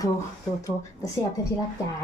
โทรโทรโทรแต่เสียบเท่าที่รักจ๋า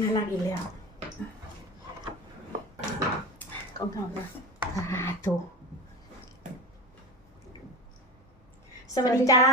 น่ารักอีกแล้วของเขาจ้ะสาธุสวัสดีจ้า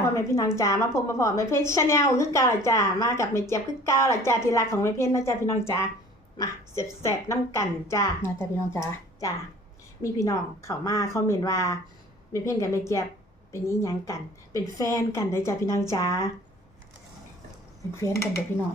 สวัสดีจ้าพ่อแม่พี่น้องจ้ามาพบมาพอแม่เพชรชาแนลคือเก่าละจ้ามากับแม่เจี๊ยบคือเก่าละจ้าที่รักของแม่เพชรนะจ้าพี่น้องจ้ามาเสร็จแสบๆน้ำกันจ้ามาจ้าพี่น้องจ๋าจ้ามีพี่น้องเข้ามาคอมเมนต์ว่าแม่เพชรกับแม่เจี๊ยบ เป็นนี่ยังกัน เป็นแฟนกันได้จ้าพี่น้องจ้าเป็นเฟรนด์กันจ้ะพี่น้อง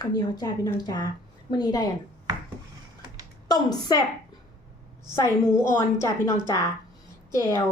คนเดียวจ้าพี่น้องจ้าเมื่อนี้ได้อันต้มแซ่บใส่หมูอ่อนจ้าพี่น้องจ้าแจว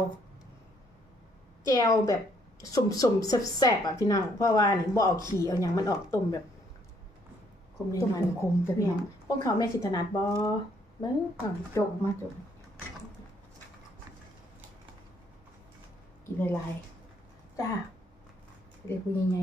แจวแบบสมๆแซ่บๆอะพี่น้องเพราะว่านี่บ่เอาขี้เอาหยังมันออกต้มแบบคมต้มในมันคมๆจ้ะพี่น้องพวกเขาแม่สิถนัดบ่เบิ่งอะจกมาจก กินลายจ้าๆเรียกว่ายังไง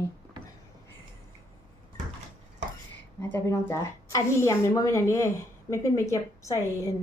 มาจ้าพี่น้องจ๋าอันที่เหลี่ยมเนี่ยมันเป็นอย่างนี้ไม่เป็นไม่เก็บใส่อัน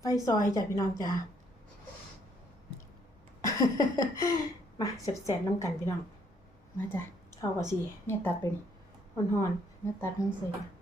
ไฟซอยจ้ะพี่น้องจ้ามาแซ่บๆน้ำกันพี่น้อง มาจ้ะเข้ากับสิเนี่ยตัดไปนี่ฮ้อนเนี่ยตัดทั้งเส้นๆ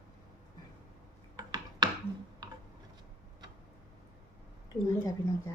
ดูมาเลยจ้าพี่น้องจ๋า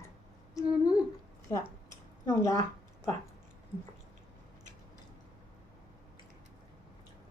อืมค่ะน้องยา ค่ะ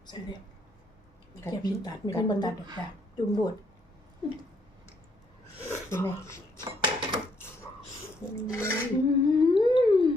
ใส่เลยเก็บพินตัดไม่เป็นบนตัดดอกจ้ะจุ่มบดเป็นไงอืม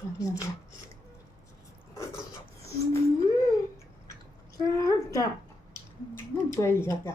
มาพี่น้องจ๋าอืมแซ่บจับอืมเปื่อยดีครับจ้ะ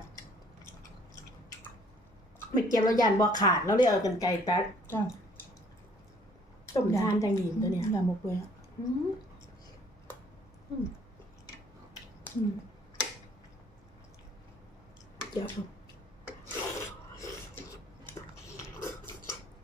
ไม่เก็บแล้วยันบ่ขาดแล้วเลยเอากันไกลตัดจ้าต้มทานจังหยีมตัวเนี้ยยำหมกเปื่อยอืมอืมอืมเดี๋ยว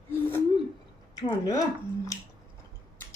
อืมหอมเยอะ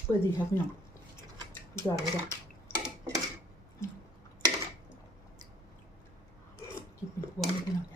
เปื่อยดีครับพี่น้องสุดยอดเลยจ้ะกินเป็นพวงเลยพี่น้อง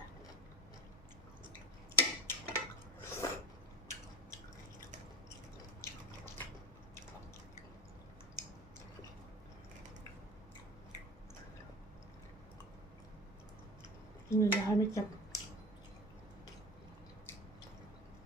นร้ายไม่จับ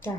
จ้ะ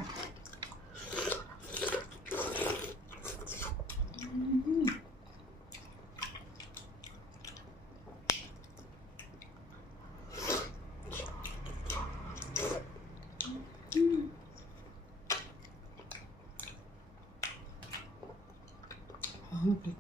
อ๋อผิด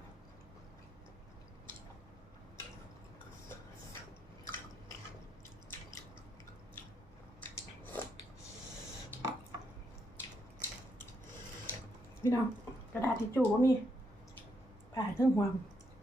พี่น้องกระดาษทิชชู่ก็มีผ่าเครื่องหัว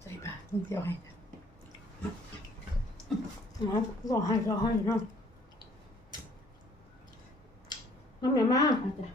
ใส่ปากมึงเที่ยวให้จ้ะนะก็ให้ก็ให้เนาะน้ำเหนียวมากเอาจ้ะ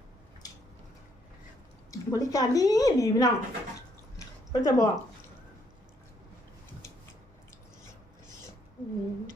บริการดีดีพี่น้องก็จะบอก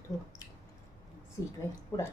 ถูกสีเลยพูดอะ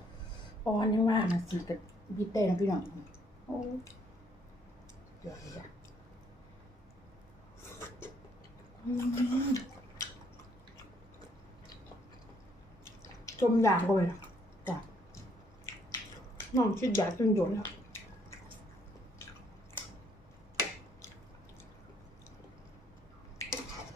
อ่อนยังว่ามาสีกับบิดได้นะพี่น้องโอ้ จมด่างก็ไปนะจ้ะน้องคิดยาจนหยดแล้ว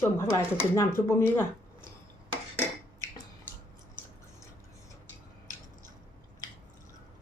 ต้มผักลายจะเป็นน้ำซุปบะหมี่จ้ะ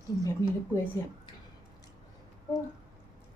กินแบบนี้แล้วเปื่อยเสียบโอ้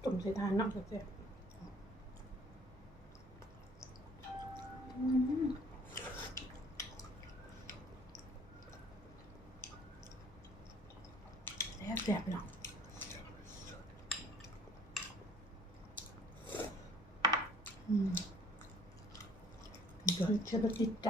ต้มใส่ทานน้ำแซ่บๆแซ่บแซ่บไปหน่อยอืมยอดเชื่อจิตใจ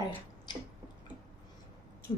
อ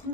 จะ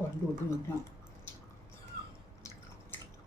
อ่อนดูดดูดนะ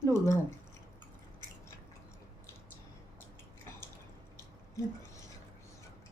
ดูดเลย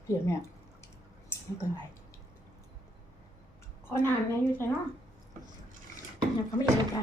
เพียงเนี่ยไม่เป็นไรขอนานไงอยู่ใช่เนาะอยากทำอีกเลยจ้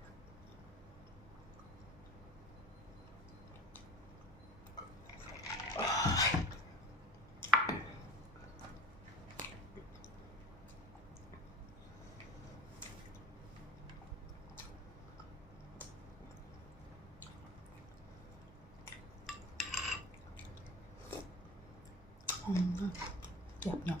จ็บเนาะ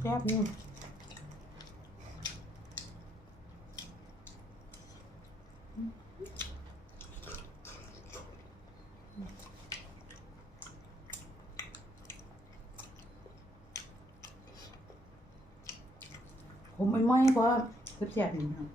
แซ่บนี่ผมไม่ไหม้เพราะว่าเจ็บอยู่เนาะ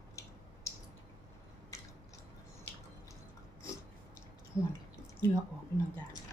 หัวเหงื่อออกพี่น้องจ้า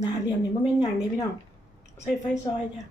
หนาเหลี่ยมนี่มันเป็นอย่างนี้พี่น้องใส่ไฟซอยจ้ะ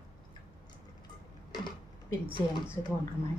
เป็นเสียงสะท้อนเข้ามา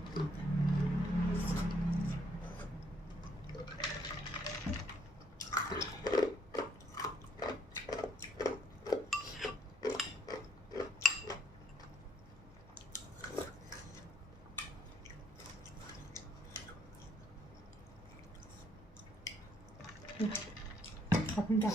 ขอบคุณจ้ะ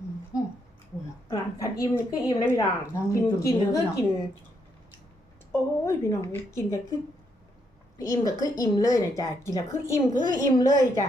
อืมอืมโอ้ยหลังกัดอิ่มนี่ก็อิ่มแล้วพี่น้องทั้งกินจุดกินก็เดีคืยวอพี่น้องกิน โอ้ยพี่น้องกินก็คืออิ่มก็คืออิ่มเลยนะจ้ะกินแล้วคืออิ่มคืออิ่มเลยจ้ะ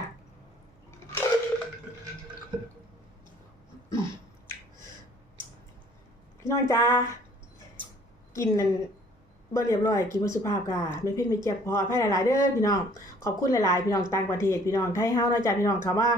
พี่น้องจ้ากินนั่นบ่เรียบร้อย กินบ่สุภาพกะไม่เพ่นไม่เจ็บพออภัยหลายๆเด้อพี่น้องขอบคุณหลายๆพี่น้องต่างประเทศพี่น้องไทยเฮานะจ๊ะพี่น้องคำว่า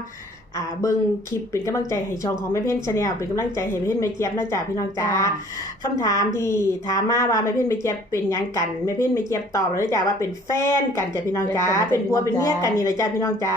อ่าเบิ่งคลิปเป็นกำลังใจให้ช่องของแม่เพ่นชาแนลเป็นกำลังใจให้แม่เพ่นไม่เจี๊ยบนะจ๊ะพี่น้องจ้า คำถามที่ถามมาว่าแม่เพ่นไม่เจี๊ยบเป็นหยังกันแม่เพ่นไม่เจี๊ยบตอบแล้วจ้าว่าเป็นแฟนกันจ้ะพี่น้องจ้าเป็นกันเป็นผัวเป็นเมียจ้ากันนี่เลยจ้าพี่น้องจ้า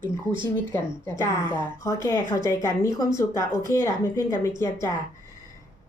เป็นคู่ชีวิตกันจ้ะพี่จ้าน้องจ้า ขอแค่เข้าใจกันมีความสุขกะโอเคละแม่เพ่นกับแม่เจี๊ยบจ้า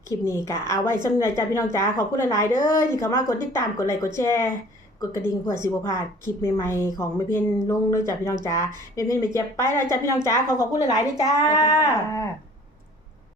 คลิปนี้กะเอาไว้สำหรับจ้าพี่น้องจ้าขอบคุณหลายๆเด้อที่เข้ามากดติดตามกดไลค์กดแชร์ กดกระดิ่งเพื่อสิบพาดคลิปใหม่ๆของแม่เพ่นลงเลยจ้ะพี่น้องจ้าแม่เพ่นไปเจ็บไปแล้วจ้ะพี่น้องจ้าขอขอบคุณหลายๆด้วยจ้าขอบคุณค่ะ